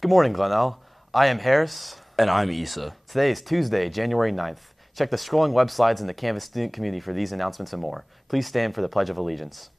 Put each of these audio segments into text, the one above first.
Good morning, Glenelg. I am Harris. And I'm Issa. Today is Tuesday, January 9th. Check the scrolling web slides in the Canvas student community for these announcements and more. Please stand for the Pledge of Allegiance.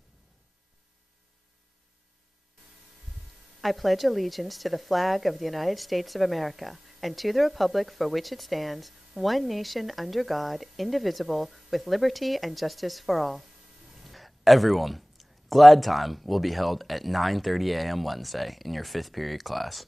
I pledge allegiance to the flag of the United States of America and to the republic for which it stands, one nation under God, indivisible, with liberty and justice for all. Everyone, Glad Time will be held at 9:30 a.m. Wednesday in your 5th period class.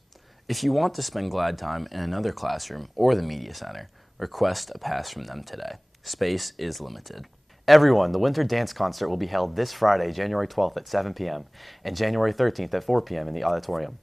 If you want to spend Glad Time in another classroom or the media center, request a pass from them today. Space is limited. Everyone, the Winter Dance Concert will be held this Friday, January 12th at 7 p.m. and January 13th at 4 p.m. in the auditorium.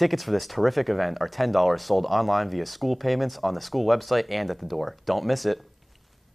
Tickets for this terrific event are $10 sold online via school payments on the school website and at the door. Don't miss it.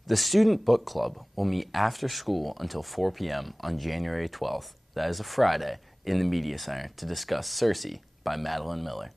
The Student Book Club will meet after school until 4 p.m. on January 12th, that is a Friday, in the Media Center to discuss Circe by Madeline Miller.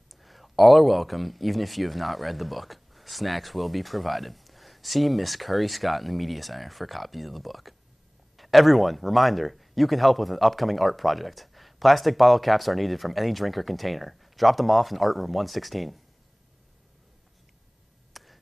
All are welcome, even if you have not read the book. Snacks will be provided. See Miss Curry Scott in the Media Center for copies of the book. Everyone, reminder, you can help with an upcoming art project. Plastic bottle caps are needed from any drink or container. Drop them off in Art Room 116.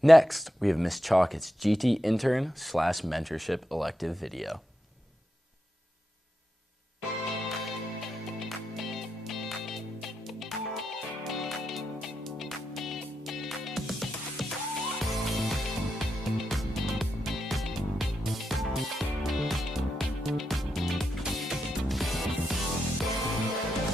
Next, we have Miss Chalkett's GT intern slash mentorship elective video.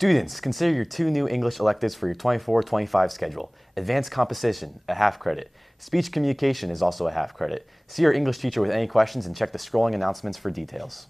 Students, consider your two new English electives for your 24-25 schedule. Advanced Composition, a half credit. Speech Communication is also a half credit. See your English teacher with any questions and check the scrolling announcements for details.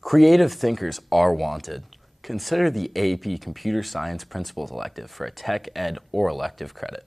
Creative thinkers are wanted. Consider the AP Computer Science Principles elective for a tech ed or elective credit.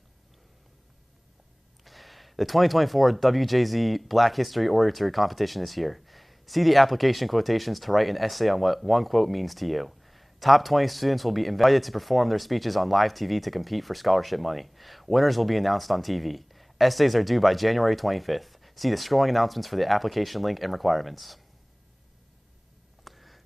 The 2024 WJZ Black History Oratory Competition is here. See the application quotations to write an essay on what one quote means to you. Top 20 students will be invited to perform their speeches on live TV to compete for scholarship money. Winners will be announced on TV. Essays are due by January 25th. See the scrolling announcements for the application link and requirements.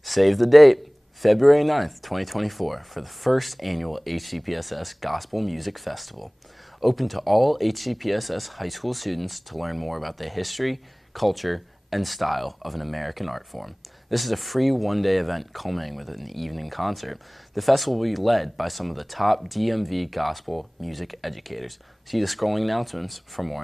Save the date, February 9th, 2024, for the first annual HCPSS Gospel Music Festival. Open to all HCPSS high school students to learn more about the history, culture, and style of an American art form. This is a free one-day event culminating with an evening concert. The festival will be led by some of the top DMV gospel music educators. See the scrolling announcements for more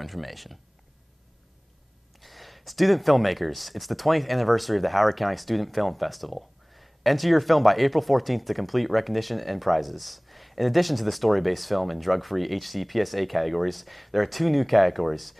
information. Student filmmakers, it's the 20th anniversary of the Howard County Student Film Festival. Enter your film by April 14th to complete recognition and prizes. In addition to the story-based film and drug-free HCPSA categories, there are two new categories,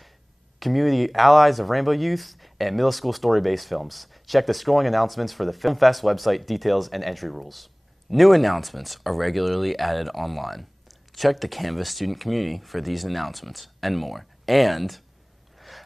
Community Allies of Rainbow Youth and Middle School Story-Based Films. Check the scrolling announcements for the Film Fest website details and entry rules. New announcements are regularly added online. Check the Canvas student community for these announcements and more. And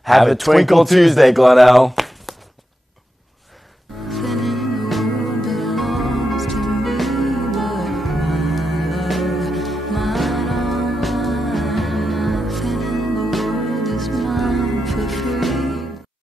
have, have a Twinkle Tuesday, Glenelg!